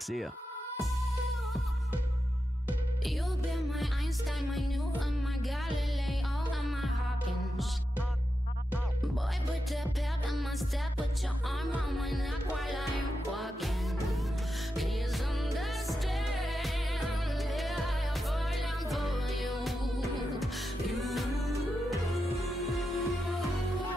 See ya.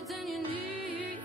more than you need.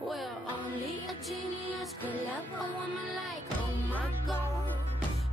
Well, only a genius could love a woman like, oh my god,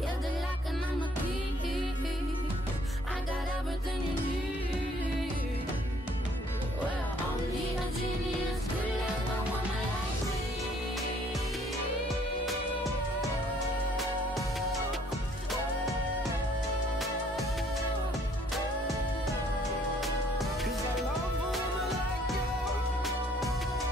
you're the light.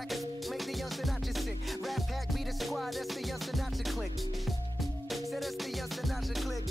crackers make the young Sinatra sick. RattPack be the squad, that's the young Sinatra click. Said that's the young Sinatra click.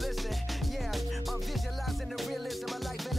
Listen, yeah, I'm visualizing the realism of life in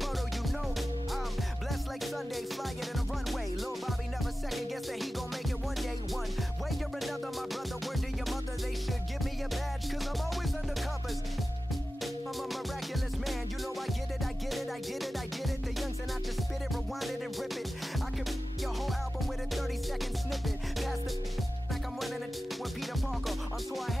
onto a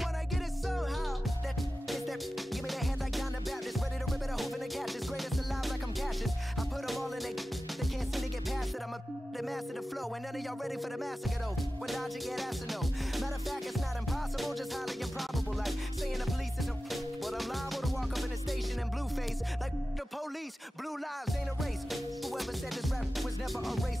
go. And none of y'all ready for the massacre though. When logic get know. Matter of fact, it's not impossible, just highly improbable. Like saying the police isn't. But I'm liable to walk up in the station in blue face. Like the police, blue lives ain't a race. Whoever said this rap was never a race,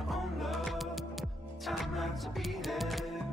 your own love. Time not to be there.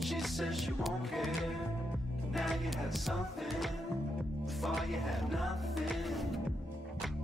She says she won't care. Now you had something. Before you had nothing.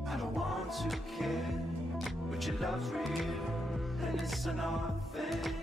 I don't want to care, but your love's real, and it's an odd thing.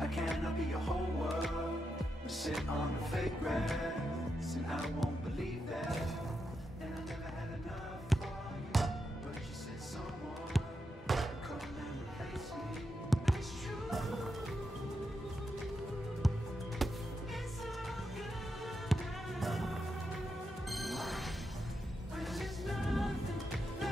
I cannot be your whole world. We sit on the fake grass, and I won't believe that.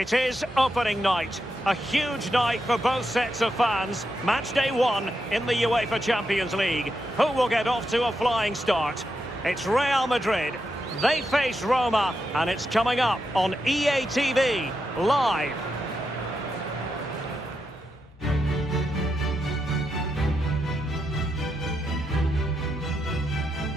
It is opening night. A huge night for both sets of fans. Match day one in the UEFA Champions League. Who will get off to a flying start? It's Real Madrid. They face Roma, and it's coming up on EA TV live.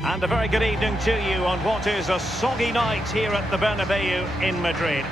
And a very good evening to you on what is a soggy night here at the Bernabeu in Madrid.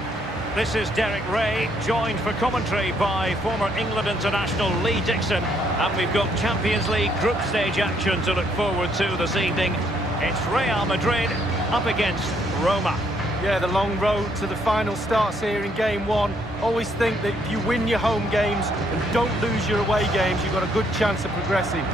This is Derek Rae, joined for commentary by former England international Lee Dixon. And we've got Champions League group stage action to look forward to this evening. It's Real Madrid up against Roma. Yeah, the long road to the final starts here in game one. Always think that if you win your home games and don't lose your away games, you've got a good chance of progressing.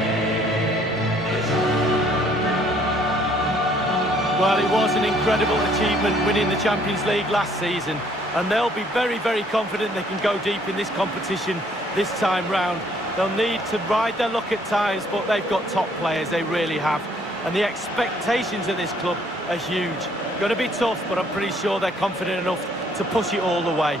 Incredible achievement winning the Champions League last season, and they'll be very, very confident they can go deep in this competition this time round. They'll need to ride their luck at times, but they've got top players, they really have. And the expectations of this club are huge. Going to be tough, but I'm pretty sure they're confident enough to push it all the way.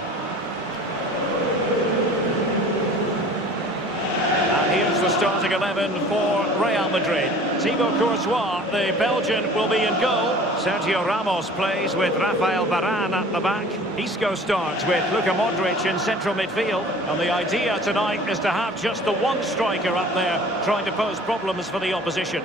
And here's the starting 11 for Real Madrid. Thibaut Courtois, the Belgian, will be in goal. Sergio Ramos plays with Rafael Varane at the back. Isco starts with Luka Modric in central midfield. And the idea tonight is to have just the one striker up there trying to pose problems for the opposition.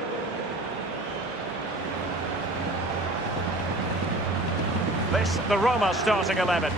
This, the Roma starting 11.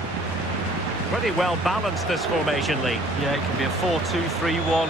Pretty well balanced, this formation, Lee. Yeah, it can be a 4-2-3-1,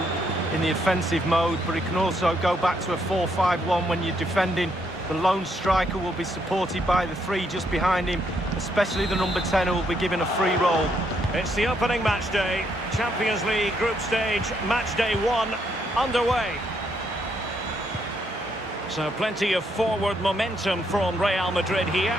in the offensive mode, but he can also go back to a 4-5-1 when you're defending. The lone striker will be supported by the three just behind him, especially the number 10 who will be given a free role. It's the opening match day. Champions League group stage, match day one, underway. So plenty of forward momentum from Real Madrid here.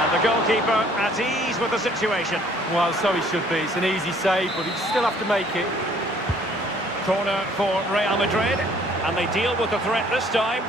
And the goalkeeper at ease with the situation. Well, so he should be. It's an easy save, but he'd still have to make it. Corner for Real Madrid. And they deal with the threat this time.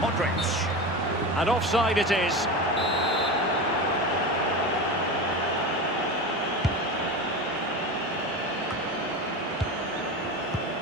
Modric. And offside it is.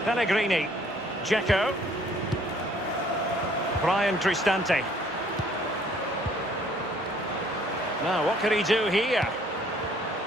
Pellegrini. Dzeko. Bryan Cristante. Now, what can he do here?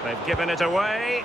They've given it away.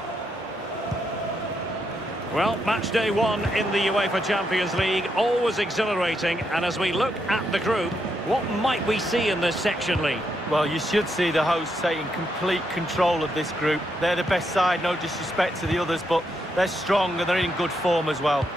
Well, match day one in the UEFA Champions League, always exhilarating. And as we look at the group, what might we see in this section, Lee? Well, you should see the hosts taking complete control of this group. They're the best side, no disrespect to the others, but they're strong and they're in good form as well.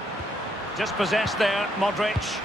Just possessed there, Modric.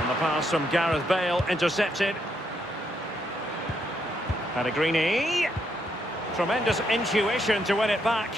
And the pass from Gareth Bale intercepted. Pellegrini. Tremendous intuition to win it back.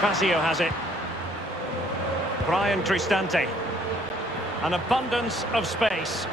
Fazio has it. Bryan Cristante. An abundance of space.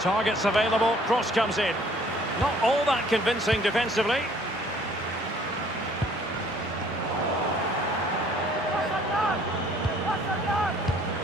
Targets available, cross comes in. Not all that convincing defensively.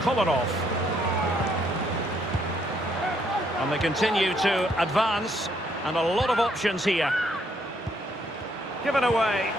Kolarov. They continue to advance, and a lot of options here. Given away.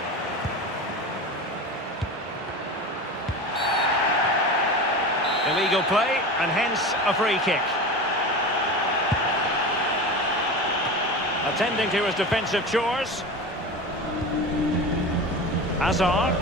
Illegal play, and hence a free kick. Attending to his defensive chores. Hazard.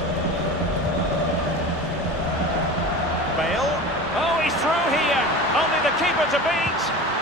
Bale. Oh, he's through here. Only the keeper to beat.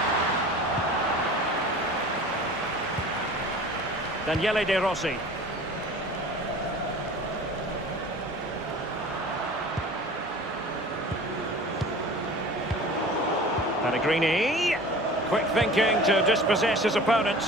Daniele De Rossi. Pellegrini. Quick thinking to dispossess his opponent.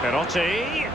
Perotti.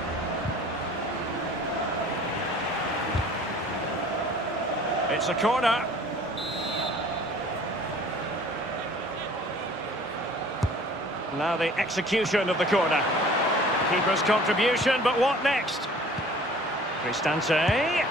It's a corner. Now the execution of the corner. Keeper's contribution, but what next? Cristante.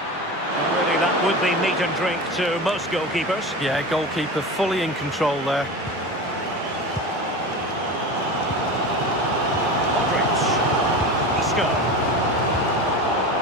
Really, that would be meat and drink to most goalkeepers. Yeah, goalkeeper fully in control there. Modric. Isco.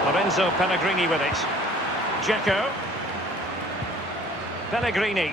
Lorenzo Pellegrini with it. Dzeko. Pellegrini.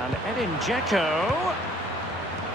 And Edin Dzeko.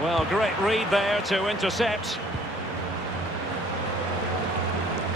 Well, great read there to intercept.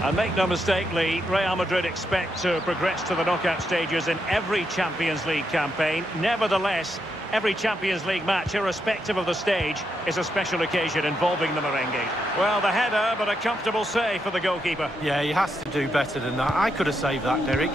And make no mistake, Lee, Real Madrid expect to progress to the knockout stages in every Champions League campaign. Nevertheless, every Champions League match, irrespective of the stage, is a special occasion involving the merengue. Well, the header, but a comfortable save for the goalkeeper. Yeah, he has to do better than that. I could have saved that, Derek.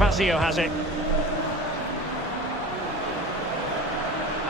Fazio has it.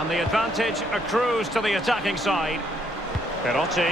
And the advantage accrues to the attacking side. Perotti.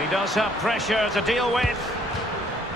He does have pressure to deal with.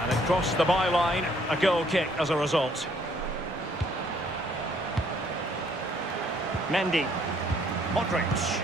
And it crossed the byline. A goal kick as a result. Mendy. Modric.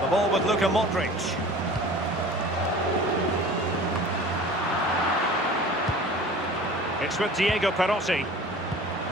The ball with Luka Modric. It's with Diego Perotti.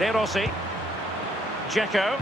De Rossi. Dzeko.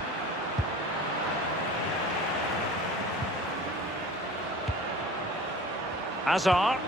Hazard.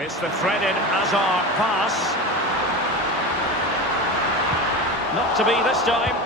It's the threaded Hazard pass. Not to be this time.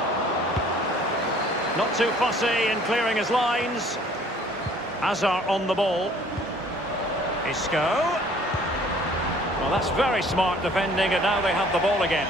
Not too fussy in clearing his lines. Hazard on the ball. Isco. Well, that's very smart defending, and now they have the ball again.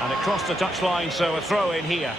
And it crossed the touchline, so a throw in here.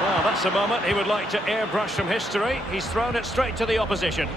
Well, that's a moment he would like to airbrush from history. He's thrown it straight to the opposition.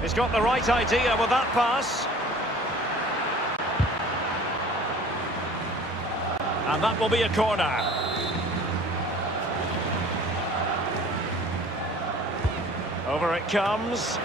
He's got the right idea with that pass. And that will be a corner. Over it comes.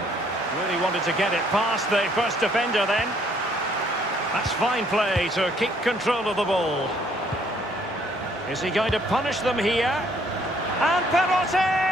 Really wanted to get it past the first defender then. That's fine play to keep control of the ball. Is he going to punish them here? And Perotti!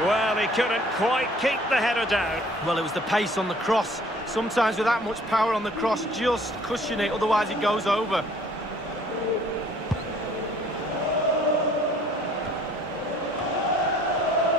Well, he couldn't quite keep the header down. Well, it was the pace on the cross. Sometimes with that much power on the cross, just cushion it, otherwise it goes over.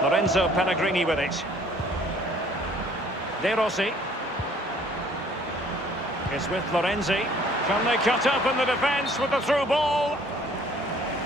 Lorenzo Pellegrini with it. De Rossi. It's with Lorenzi. Can they cut up in the defence with the through ball?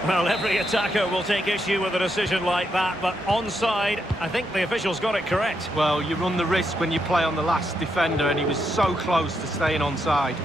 Well, every attacker will take issue with a decision like that, but onside, I think the officials got it correct. Well, you run the risk when you play on the last defender, and he was so close to staying onside.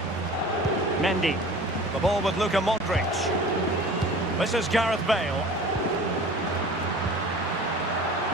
Mendy. The ball with Luka Modric. This is Gareth Bale.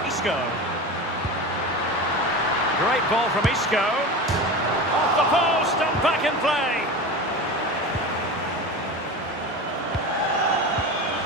Isco. Great ball from Isco. Post and back in play.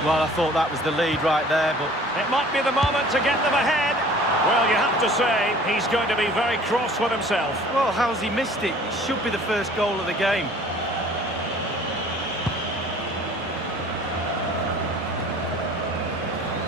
Well, I thought that was the lead right there, but It might be the moment to get them ahead. Well, you have to say, he's going to be very cross with himself. well, how's he missed it? It should be the first goal of the game.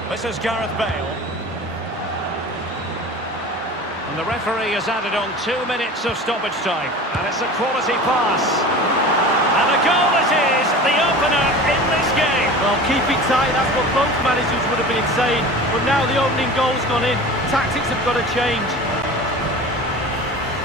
This is Gareth Bale. The referee has added on two minutes of stoppage time. And it's a quality pass. And a goal it is, the opener in this game. Well, keep it tight, that's what both managers would have been saying. But now the opening goal's gone in. Tactics have got to change.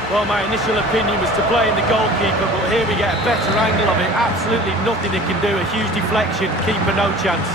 Well, my initial opinion was to blame the goalkeeper, but here we get a better angle of it. Absolutely nothing they can do. A huge deflection, keeper no chance.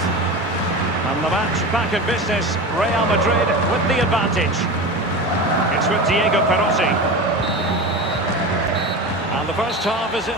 And the match back in business. Real Madrid with the advantage. It's with Diego Perotti. And the first half is in...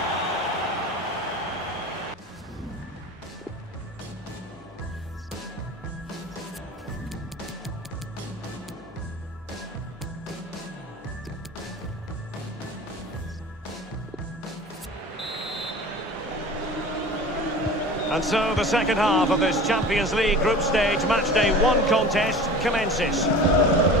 And so the second half of this Champions League group stage match day one contest commences.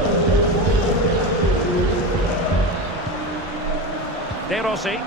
De Rossi,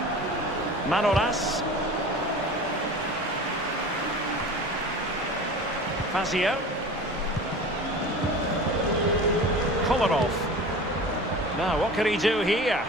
Manolas, Fazio, Kolarov. Now, what can he do here?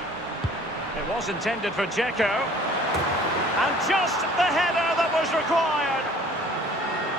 It was intended for Dzeko. And just the header that was required.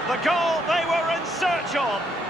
The goal they were in search of.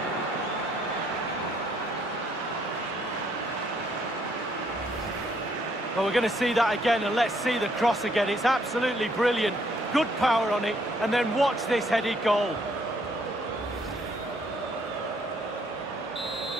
Well, we're going to see that again, and let's see the cross again. It's absolutely brilliant. Good power on it, and then watch this headed goal.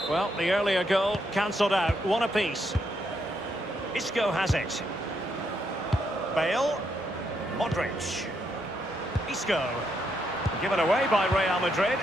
Well, the earlier goal cancelled out. One apiece. Isco has it. Bale. Modric. Isco. Given away by Real Madrid.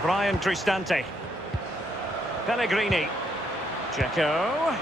Bryan Cristante. Pellegrini. Dzeko.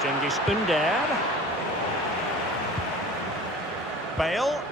Cengiz Under. Bale.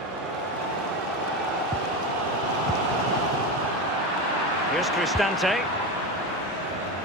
Here's Cristante.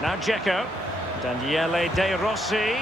Now Dzeko. Daniele De Rossi.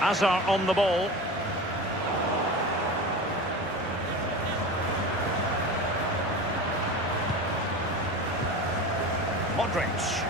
Hazard on the ball. Modric.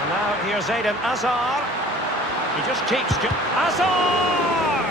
And now here's Eden Hazard. He just keeps... Azar!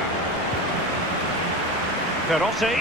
Perotti.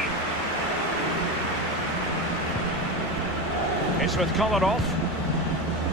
It's with Kolarov.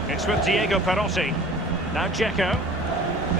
It's with Diego Perotti. Now Dzeko.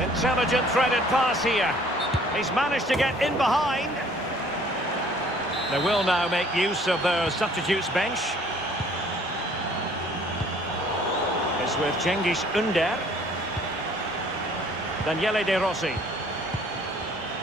Intelligent threaded pass here. He's managed to get in behind. They will now make use of the substitutes bench. It's with Cengiz Under. Daniele De Rossi.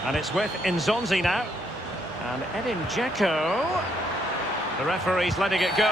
And it's with Nzonzi now. And Edin Dzeko. The referee's letting it go.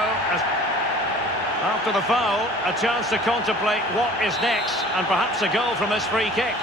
After the foul, a chance to contemplate what is next. And perhaps a goal from this free kick.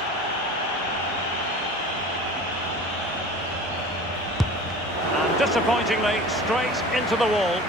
And disappointingly, straight into the wall.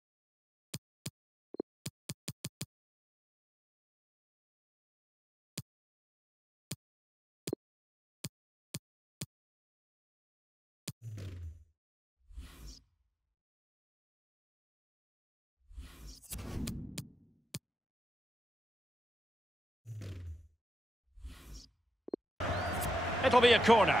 It'll be a corner.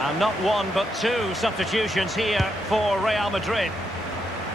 And not one but two substitutions here for Real Madrid.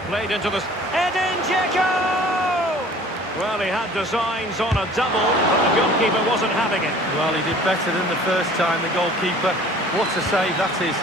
Played into the... Edin Dzeko! Well, he had designs on a double, but the goalkeeper wasn't having it. Well, he did better than the first time, the goalkeeper. What a save that is.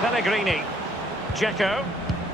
Pellegrini. Dzeko.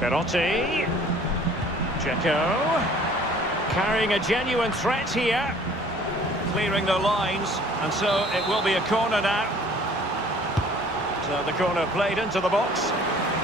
Perotti. Dzeko. Carrying a genuine threat here. Clearing the lines, and so it will be a corner now. So the corner played into the box.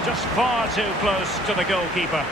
Just far too close to the goalkeeper.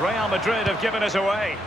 Real Madrid have given us away.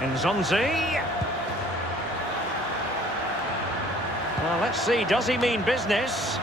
Nzonzi. Well, let's see, does he mean business?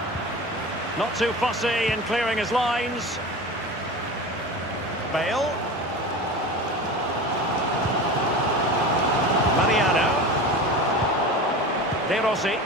Not too fussy in clearing his lines. Bale. Mariano. De Rossi.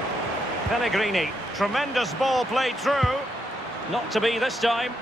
Pellegrini. Tremendous ball played through. Not to be this time.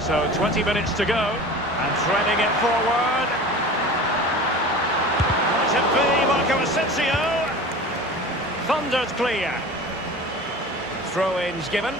So 20 minutes to go. And threading it forward. Might it be Marco Asensio? Thundered clear. Throw-ins given.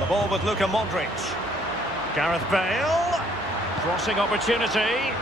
The ball with Luka Modric. Gareth Bale. Crossing opportunity.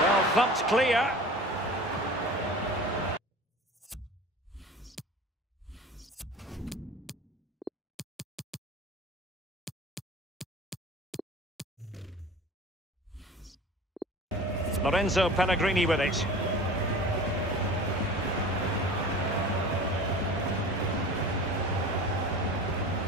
Well thumped clear. Lorenzo Pellegrini with it.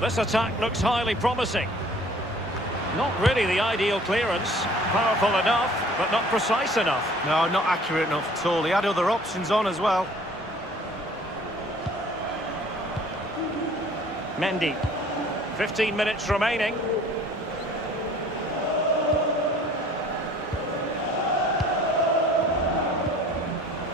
This attack looks highly promising. Not really the ideal clearance. Powerful enough, but not precise enough. No, not accurate enough at all. He had other options on as well. Mendy. 15 minutes remaining.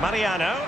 Mariano.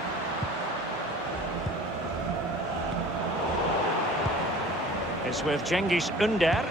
It's with Cengiz Under.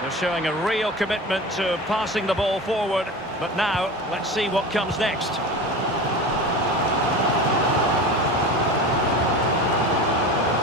They're showing a real commitment to passing the ball forward. But now, let's see what comes next.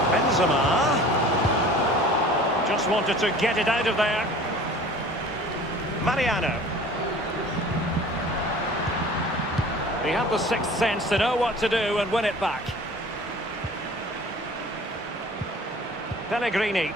Benzema. Just wanted to get it out of there. Mariano. He had the sixth sense to know what to do and win it back. Pellegrini.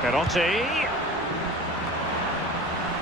Perotti.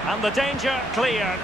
And the danger cleared.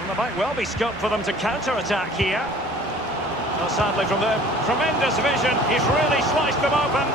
And there might well be scope for them to counter-attack here. Well, sadly from there, tremendous vision. He's really sliced them open.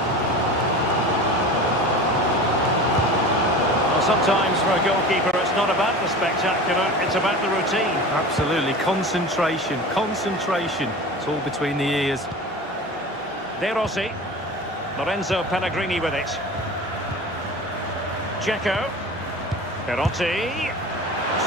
Well, sometimes for a goalkeeper, not about the spectacular, it's about the routine. Absolutely. Concentration. Concentration. It's all between the ears. De Rossi. Lorenzo Pellegrini with it. Dzeko. Perotti.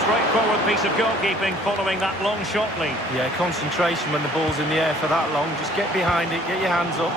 Straightforward piece of goalkeeping following that long shot lead. Yeah, concentration when the ball's in the air for that long. Just get behind it, get your hands up.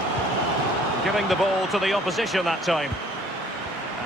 Giving the ball to the opposition that time.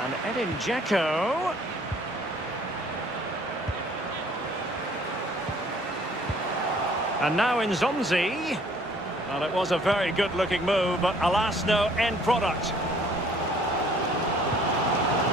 And Edin Dzeko. And now Nzonzi. Well, it was a very good-looking move, but alas, no end product.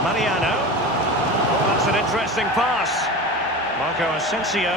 Mariano. Oh, that's an interesting pass. Marco Asensio.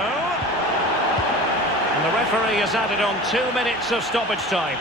And the referee has added on two minutes of stoppage time.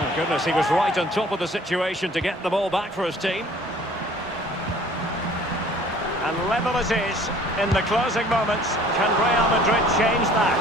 Oh, goodness, he was right on top of the situation to get the ball back for his team. And level it is in the closing moments. Can Real Madrid change that?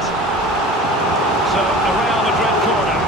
So, a Real Madrid corner.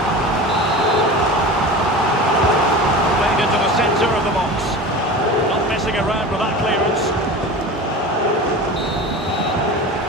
Played into the centre of the box. Not messing around with that clearance.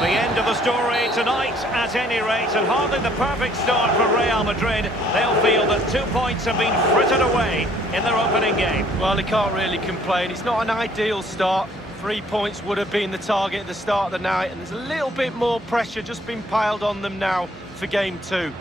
The end of the story tonight, at any rate, and hardly the perfect start for Real Madrid. They'll feel that two points have been frittered away in their opening game. Well, they can't really complain. It's not an ideal start. Three points would have been the target at the start of the night, and there's a little bit more pressure just been piled on them now for game two.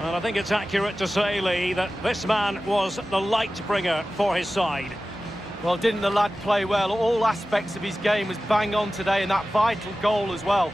And I think it's accurate to say, Lee, that this man was the light bringer for his side. Well, didn't the lad play well? All aspects of his game was bang on today, and that vital goal as well.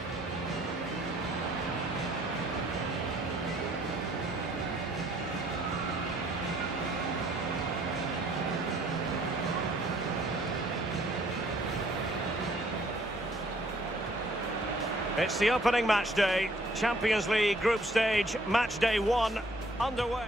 It's the opening match day. Champions League group stage, match day one, underway.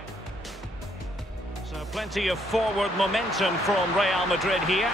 So plenty of forward momentum from Real Madrid here.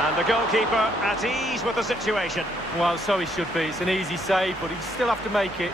And the goalkeeper at ease with the situation. Well, so he should be. It's an easy save, but he still have to make it.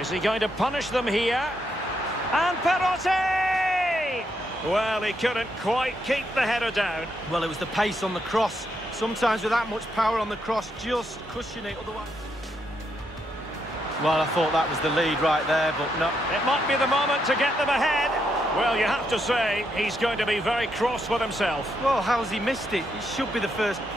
Is he going to punish them here? And Perotti! Well, he couldn't quite keep the header down. Well, it was the pace on the cross. Sometimes with that much power on the cross, just cushion it otherwise. Well, I thought that was the lead right there, but no. It might be the moment to get them ahead. Well, you have to say, he's going to be very cross with himself. Well, how's he missed it? It should be the first.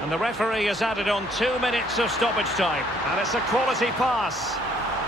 And the referee has added on two minutes of stoppage time. And it's a quality pass.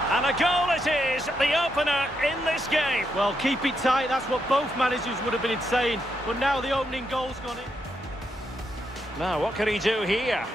And a goal it is, the opener in this game. Well, keep it tight. That's what both managers would have been saying. But now the opening goal's gone in. Now, what can he do here?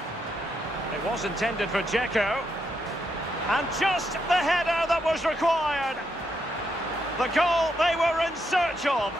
It was intended for Dzeko. And just the header that was required. The goal they were in search of.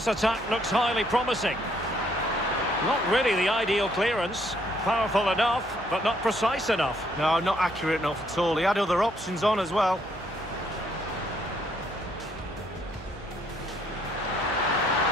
This attack looks highly promising. Not really the ideal clearance. Powerful enough, but not precise enough. No, not accurate enough at all. He had other options on as well.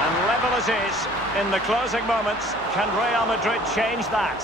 And level as it is in the closing moments. Can Real Madrid change that?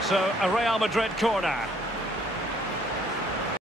So, a Real Madrid corner.